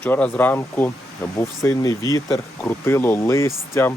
Вчора зранку був сильний вітер, крутило листя,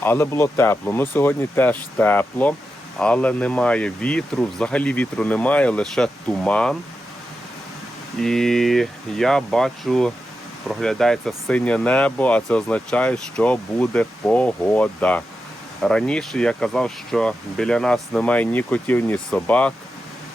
але було тепло. Ну сьогодні теж тепло, але немає вітру. Взагалі вітру немає, лише туман. І я бачу, проглядається синє небо, а це означає, що буде погода. Раніше я казав, що біля нас немає ні котів, ні собак.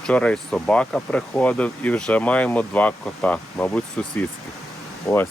Вчора й собака приходив і вже маємо два кота, мабуть, сусідських. Ось,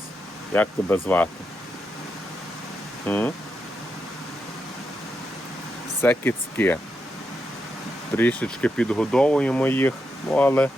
як тебе звати? М? Все кицьки. Трішечки підгодовуємо їх, ну але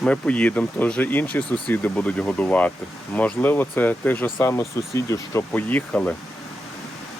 ми поїдемо, то вже інші сусіди будуть годувати. Можливо, це тих же самих сусідів, що поїхали,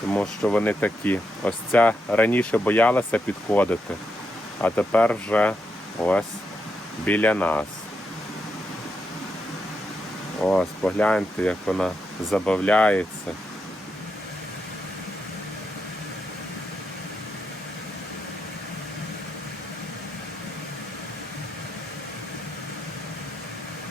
тому що вони такі. Ось ця раніше боялася підходити, а тепер вже ось біля нас. Ось, погляньте, як вона забавляється.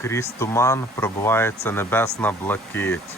Крізь туман пробивається небесна блакить.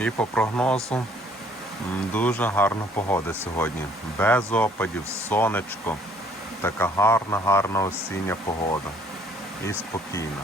І по прогнозу дуже гарна погода сьогодні. Без опадів, сонечко. Така гарна, гарна осіння погода. І спокійна.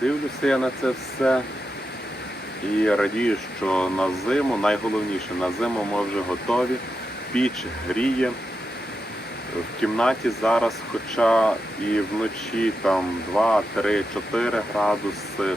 Дивлюся я на це все і радію, що на зиму, найголовніше, на зиму ми вже готові. Піч гріє. В кімнаті зараз, хоча і вночі там 2, 3, 4 градуси.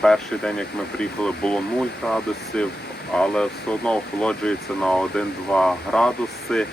Перший день, як ми приїхали, було 0 градусів, але все одно охолоджується на 1-2 градуси.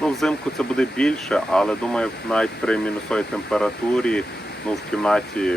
Ну, взимку це буде більше, але думаю, навіть при мінусовій температурі ну, в кімнаті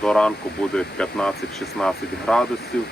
до ранку буде 15-16 градусів.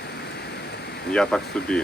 Я так собі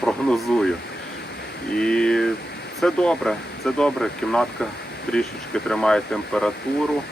прогнозую. І це добре, це добре. Кімнатка трішечки тримає температуру,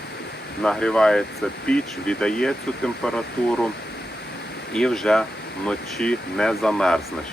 нагрівається піч, віддає цю температуру і вже вночі не замерзнеш.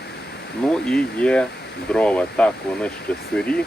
Ну і є дрова. Так, вони ще сирі,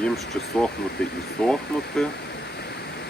їм ще сохнути і сохнути.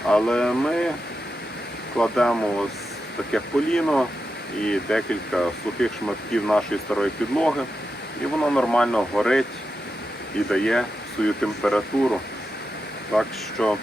Але ми кладемо ось таке поліно і декілька сухих шматків нашої старої підлоги, і воно нормально горить і дає свою температуру. Так що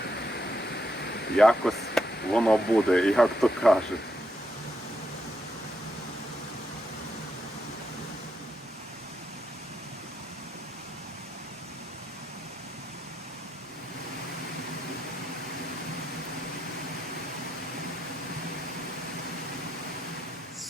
якось воно буде, як то кажуть.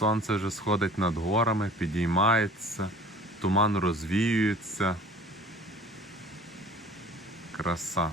Сонце вже сходить над горами, підіймається, туман розвіюється. Краса.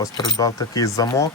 Ось придбав такий замок.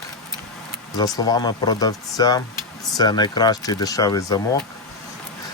За словами продавця, це найкращий дешевий замок.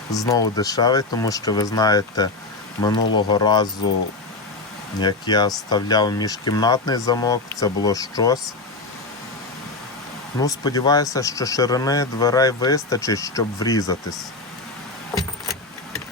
Знову дешевий, тому що ви знаєте, минулого разу, як я вставляв міжкімнатний замок, це було щось. Ну, сподіваюся, що ширини дверей вистачить, щоб врізатись.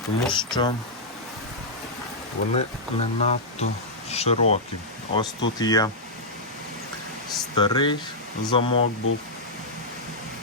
Тому що вони не надто широкі. Ось тут є старий замок був.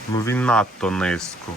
Ну він надто низько.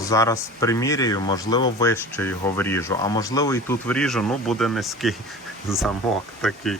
Зараз приміряю, можливо, вище його вріжу, а можливо і тут вріжу, ну буде низький замок такий.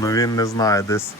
Ну він не знаю, десь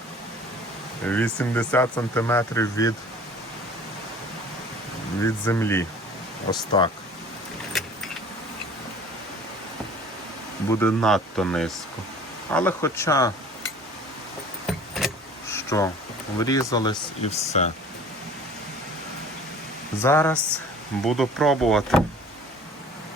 80 см від, від землі. Ось так. Буде надто низько. Але хоча що, врізались і все. Зараз буду пробувати.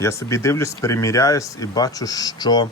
Я собі дивлюсь, переміряюсь і бачу, що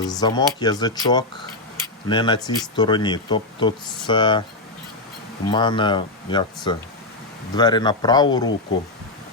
замок, язичок не на цій стороні. Тобто це у мене як це? двері на праву руку,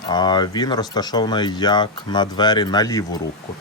а він розташований як на двері на ліву руку.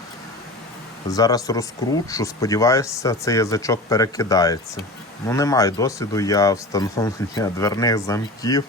Зараз розкручу, сподіваюся, цей язичок перекидається. Ну, не маю досвіду я встановлення дверних замків.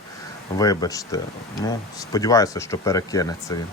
Вибачте. Ну, сподіваюся, що перекинеться він.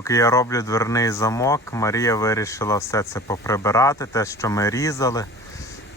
Поки я роблю дверний замок, Марія вирішила все це поприбирати, те, що ми різали,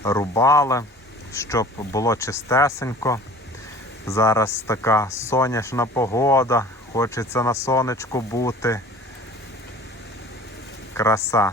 рубали, щоб було чистесенько. Зараз така сонячна погода, хочеться на сонечку бути. Краса.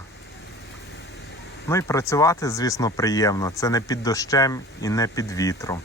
Ну і працювати, звісно, приємно. Це не під дощем і не під вітром.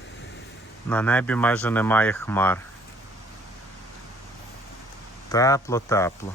На небі майже немає хмар. Тепло, тепло.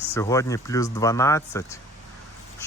Сьогодні плюс 12,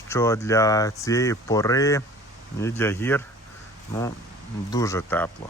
що для цієї пори і для гір ну, дуже тепло.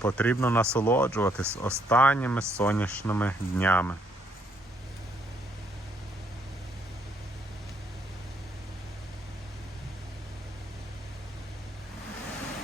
Потрібно насолоджуватись останніми сонячними днями.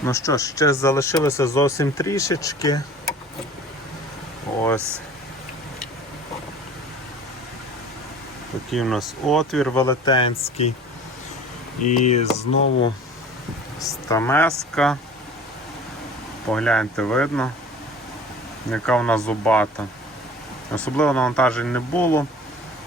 Ну що ж, ще залишилося зовсім трішечки. Ось. Такий у нас отвір велетенський. І знову стамеска. Погляньте, видно, яка вона зубата. Особливо навантажень не було,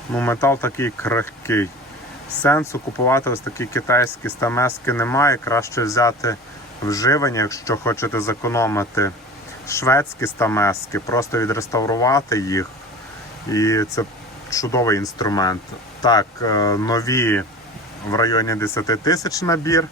ну метал такий крихкий. Сенсу купувати ось такі китайські стамески немає. Краще взяти вживані, якщо хочете зекономити шведські стамески, просто відреставрувати їх. І це чудовий інструмент. Так, е, нові в районі 10 тисяч набір.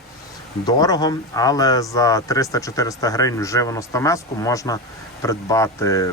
Дорого, але за 300-400 гривень вживану стамеску можна придбати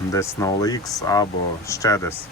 десь на OLX або ще десь.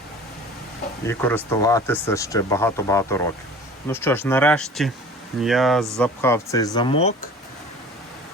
І користуватися ще багато-багато років. Ну що ж, нарешті я запхав цей замок.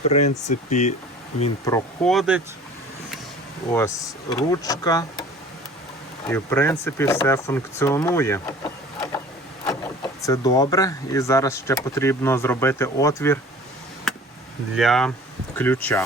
В принципі, він проходить. Ось ручка. І в принципі все функціонує. Це добре. І зараз ще потрібно зробити отвір для ключа.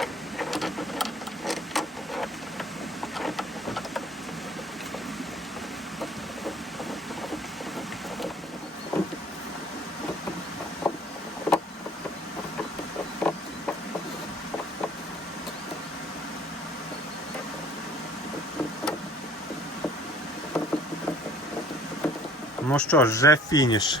Що ж, вже фініш.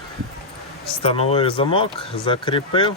Встановив замок, закріпив.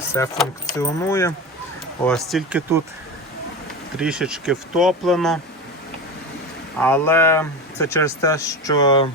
Все функціонує. Ось тільки тут трішечки втоплено. Але це через те, що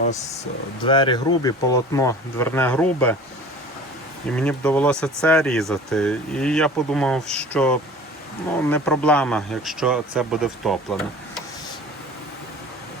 ось двері грубі, полотно дверне грубе. І мені б довелося це різати. І я подумав, що ну, не проблема, якщо це буде втоплено.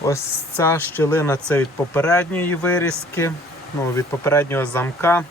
Ось ця щілина це від попередньої вирізки, ну, від попереднього замка,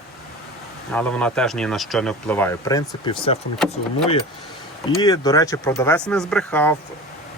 але вона теж ні на що не впливає. В принципі, все функціонує. І, до речі, продавець не збрехав.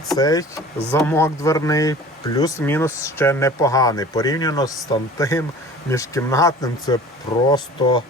Цей замок дверний плюс-мінус ще непоганий. Порівняно з тим міжкімнатним, це просто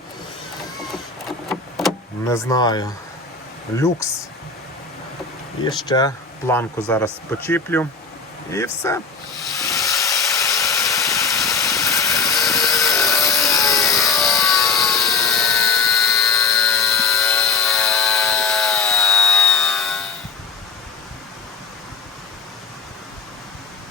не знаю. Люкс. І ще планку зараз почіплю. І все.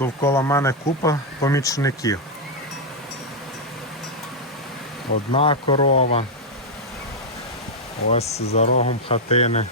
Довкола мене купа помічників. Одна корова. Ось за рогом хатини.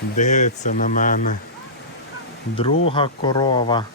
Дивиться на мене. Друга корова.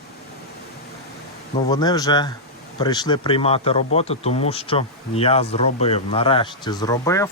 Ну вони вже прийшли приймати роботу, тому що я зробив. Нарешті зробив.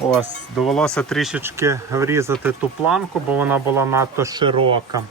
Ось, довелося трішечки врізати ту планку, бо вона була надто широка.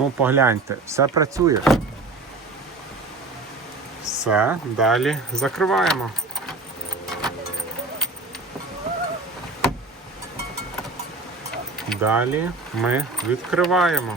Ну, погляньте, все працює. Все, далі закриваємо. Далі ми відкриваємо.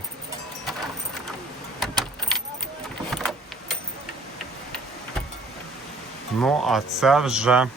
Ну, а це вже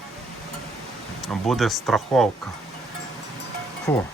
буде страховка. Фу.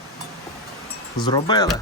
Зробили.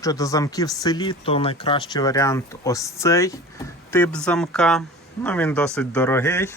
Щодо замків в селі, то найкращий варіант ось цей тип замка. Ну, Він досить дорогий,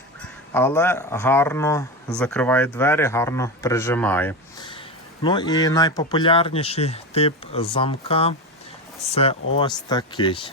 але гарно закриває двері, гарно прижимає. Ну і найпопулярніший тип замка це ось такий.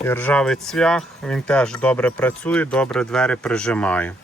І ржавий цвях, він теж добре працює, добре двері прижимає.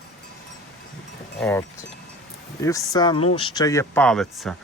От. І все, ну, ще є палиця.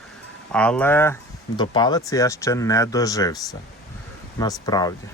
Але до палиці я ще не дожився. Насправді.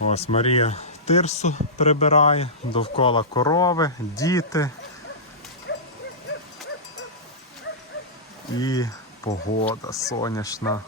Ось Марія тирсу прибирає, довкола корови, діти. І погода сонячна.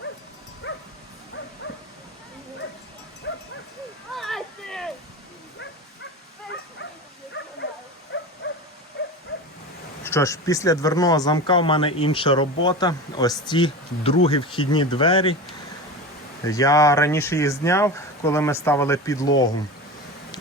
Що ж, після дверного замка в мене інша робота. Ось ці другі вхідні двері. Я раніше їх зняв, коли ми ставили підлогу.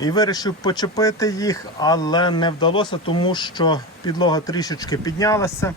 І вирішив почепити їх, але не вдалося, тому що підлога трішечки піднялася.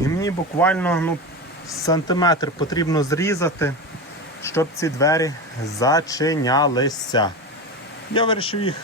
І мені буквально ну, сантиметр потрібно зрізати, щоб ці двері зачинялися. Я вирішив їх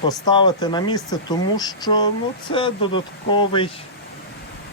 поставити на місце, тому що ну, це додатковий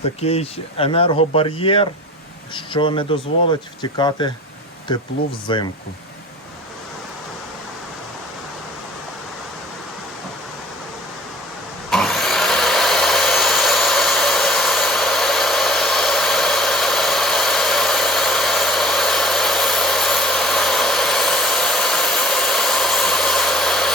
такий енергобар'єр, що не дозволить втікати теплу взимку.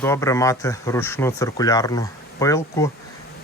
Добре мати ручну циркулярну пилку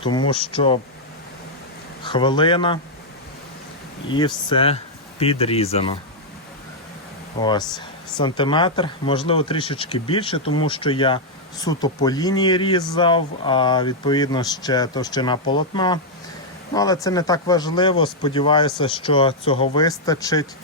тому що хвилина і все підрізано. Ось сантиметр, можливо, трішечки більше, тому що я суто по лінії різав, а відповідно ще товщина полотна. Ну, але це не так важливо. Сподіваюся, що цього вистачить,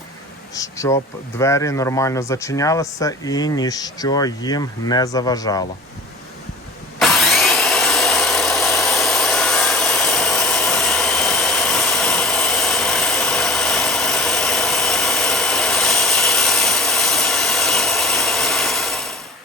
щоб двері нормально зачинялися і ніщо їм не заважало.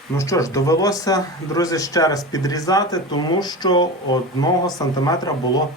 Ну що ж, довелося, друзі, ще раз підрізати, тому що одного сантиметра було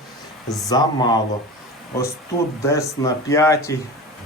замало. Ось тут десь на п'ятій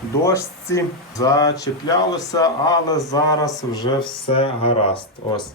дошці зачіплялося, але зараз вже все гаразд. Ось,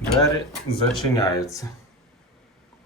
двері зачиняються.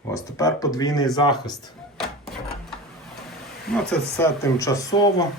Ось тепер подвійний захист. Ну, це все тимчасово.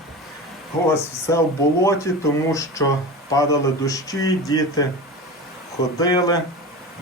Ось все в болоті, тому що падали дощі, діти ходили.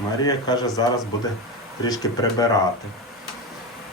Марія каже, зараз буде трішки прибирати.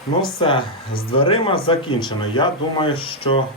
Ну все, з дверима закінчено. Я думаю, що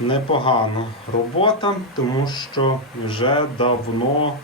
непогана робота, тому що вже давно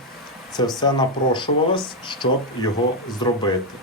це все напрошувалось, щоб його зробити.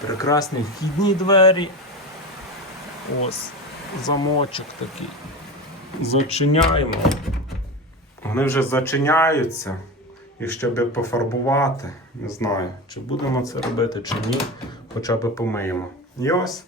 Прекрасні вхідні двері. Ось замочок такий. Зачиняємо. Вони вже зачиняються. І щоб пофарбувати, не знаю, чи будемо це робити, чи ні, хоча б помиємо. І ось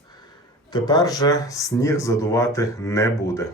тепер же сніг задувати не буде.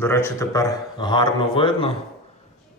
До речі, тепер гарно видно,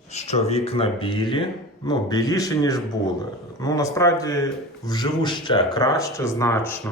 що вікна білі, ну, біліші, ніж були. Ну, насправді, вживу ще краще, значно.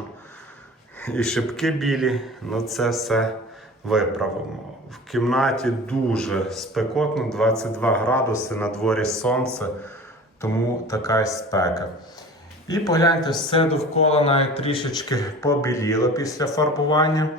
І шибки білі, ну це все виправимо. В кімнаті дуже спекотно, 22 градуси, на дворі сонце, тому така й спека. І погляньте, все довкола навіть трішечки побіліло після фарбування.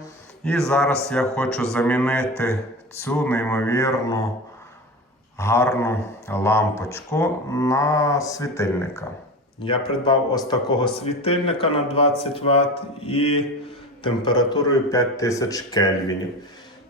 І зараз я хочу замінити цю неймовірну гарну лампочку на світильника. Я придбав ось такого світильника на 20 Вт і температурою 5000 кельвінів.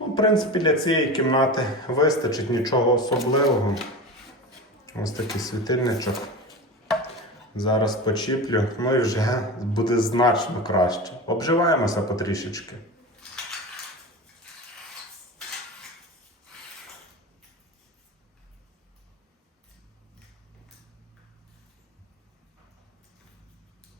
Ну, в принципі, для цієї кімнати вистачить нічого особливого. Ось такий світильничок. Зараз почіплю, ну і вже буде значно краще. Обживаємося потрішечки.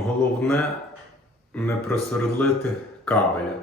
Головне не просвердлити кабеля.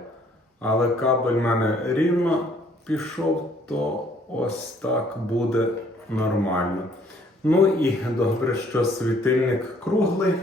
Але кабель в мене рівно пішов, то ось так буде нормально. Ну і добре, що світильник круглий.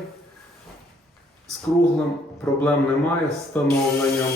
З круглим проблем немає з встановленням.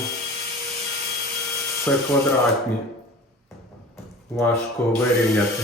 Це квадратні. Важко вирівняти.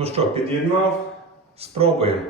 Ну що, під'єднав? Спробуємо.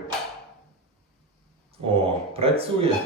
О, працює.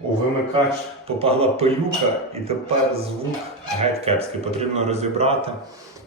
У вимикач попала пилюка і тепер звук геть кепський. Потрібно розібрати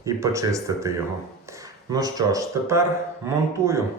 і почистити його. Ну що ж, тепер монтую.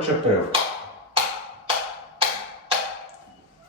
Почепив.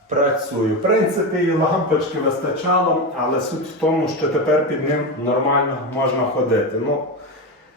працює. В принципі, і лампочки вистачало, але суть в тому, що тепер під ним нормально можна ходити. Ну,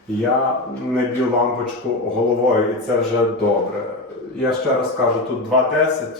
я не б'ю лампочку головою, і це вже добре. Я ще раз кажу, тут 2,10,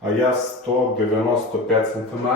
а я 195 см,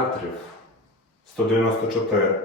194.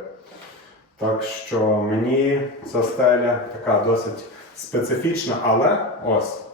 Так що мені ця стеля така досить специфічна, але ось.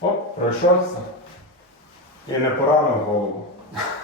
Оп, пройшовся. І не поранив голову.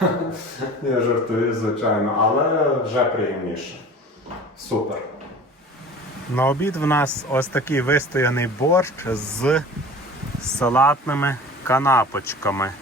Я жартую, звичайно, але вже приємніше. Супер. На обід в нас ось такий вистояний борщ з салатними канапочками.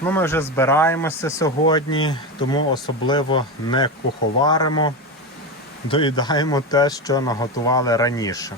Ну, ми вже збираємося сьогодні, тому особливо не куховаримо. Доїдаємо те, що наготували раніше.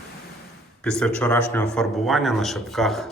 Після вчорашнього фарбування на шипках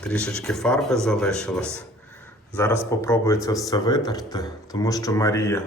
трішечки фарби залишилось. Зараз спробую це все витерти, тому що Марія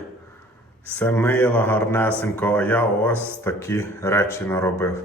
все мила гарнесенько, а я ось такі речі наробив.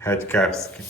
Геть кепські.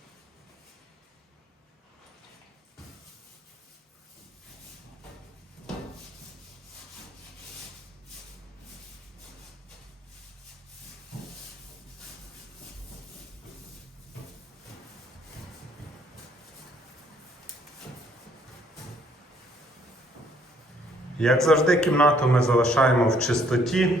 Як завжди, кімнату ми залишаємо в чистоті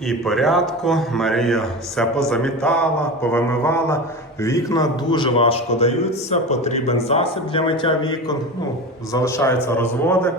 і порядку. Марія все позамітала, повимивала. Вікна дуже важко даються, потрібен засіб для миття вікон. Ну, залишаються розводи,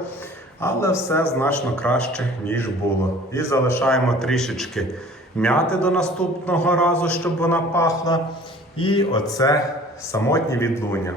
але все значно краще, ніж було. І залишаємо трішечки м'яти до наступного разу, щоб вона пахла. І оце самотнє відлуння.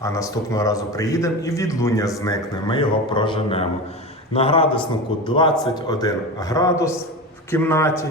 А наступного разу приїдемо і відлуння зникне. Ми його проженемо. На градуснику 21 градус в кімнаті.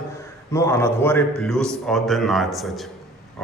Ну а на дворі плюс 11.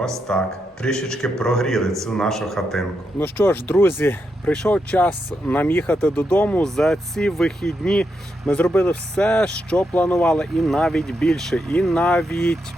Ось так. Трішечки прогріли цю нашу хатинку. Ну що ж, друзі, прийшов час нам їхати додому. За ці вихідні ми зробили все, що планували, і навіть більше. І навіть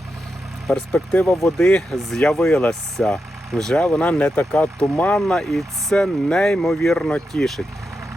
перспектива води з'явилася. Вже вона не така туманна і це неймовірно тішить.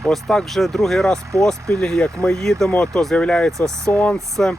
Ось так вже другий раз поспіль, як ми їдемо, то з'являється сонце,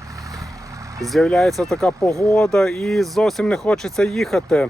з'являється така погода і зовсім не хочеться їхати.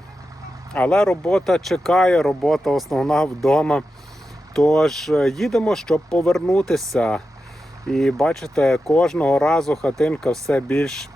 Але робота чекає, робота основна вдома. Тож е, їдемо, щоб повернутися. І бачите, кожного разу хатинка все більш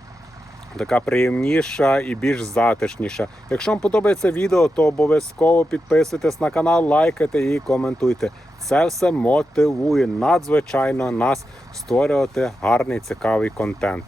така приємніша і більш затишніша. Якщо вам подобається відео, то обов'язково підписуйтесь на канал, лайкайте і коментуйте. Це все мотивує надзвичайно нас створювати гарний цікавий контент.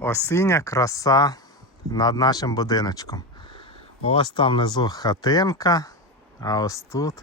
Осіння краса над нашим будиночком. Ось там внизу хатинка, а ось тут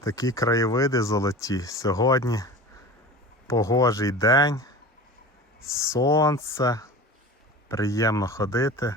такі краєвиди золоті. Сьогодні погожий день, сонце приємно ходити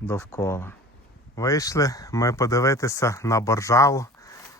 довкола. Вийшли ми подивитися на боржаву,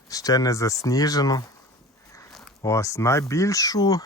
ще не засніжену. Ось найбільшу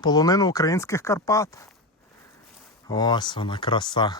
полонину українських Карпат. Ось вона краса.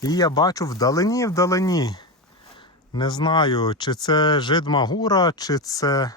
І я бачу вдалині, вдалині. Не знаю, чи це Жидмагура, чи це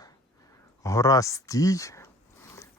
гора Стій.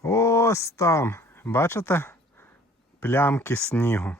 Ось там. Бачите? Плямки снігу.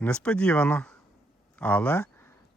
Несподівано. Але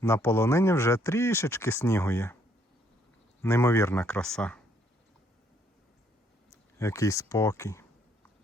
на полонині вже трішечки снігу є. Неймовірна краса. Який спокій.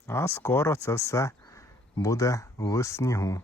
А скоро це все буде в снігу.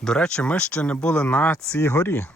До речі, ми ще не були на цій горі.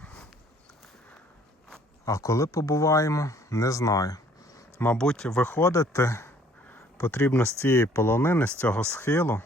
А коли побуваємо, не знаю. Мабуть, виходити потрібно з цієї полонини, з цього схилу.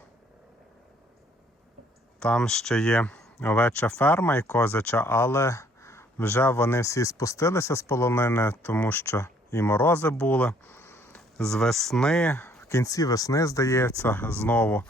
Там ще є овеча ферма і козяча, але Вже вони всі спустилися з полонини, тому що і морози були. З весни, в кінці весни, здається, знову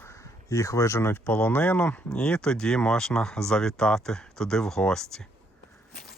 їх виженуть полонину, і тоді можна завітати туди в гості.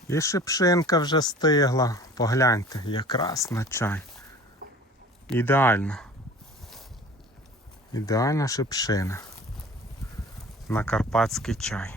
І шипшинка вже стигла. Погляньте, якраз на чай. Ідеально. Ідеальна шипшина. На карпатський чай.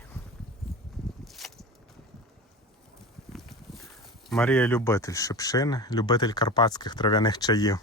Марія любитель шипшини, любитель карпатських трав'яних чаїв.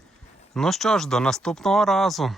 Ну що ж, до наступного разу.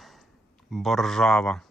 Боржава.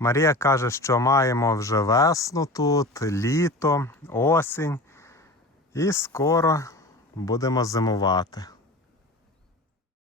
Марія каже, що маємо вже весну тут, літо, осінь. І скоро будемо зимувати.